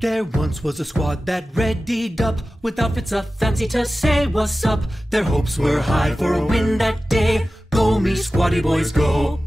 There once was a squad that readied up with outfits a fancy to say what's up. Their hopes were high for a win that day. Go me squatty boys go.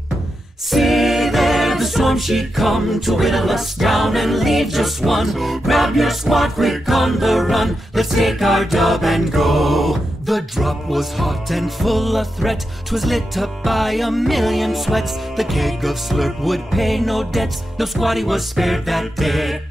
See there the storm she come to whittle us down and leave just one. Grab your squad quick on the run. Let's take our dub and go. The drop was hot and full of threat. 'Twas lit up by a million sweats. The keg of slurp would pay no debts. No squatty was spared that day.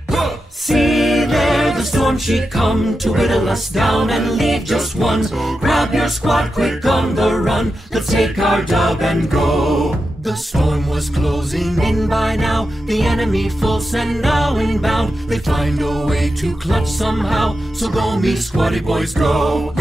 The storm she come to whittle us down and leave just one. Grab your squad quick on the run. Let's take our dub and go. The storm was closing in by now. The enemy full send now inbound. They find a way to clutch somehow. So go me squatty boys go.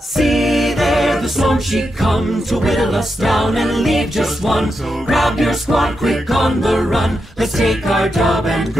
See there the storm she come to whittle us down and leave just one. Grab your squad quick on the run. Let's take our dub and go.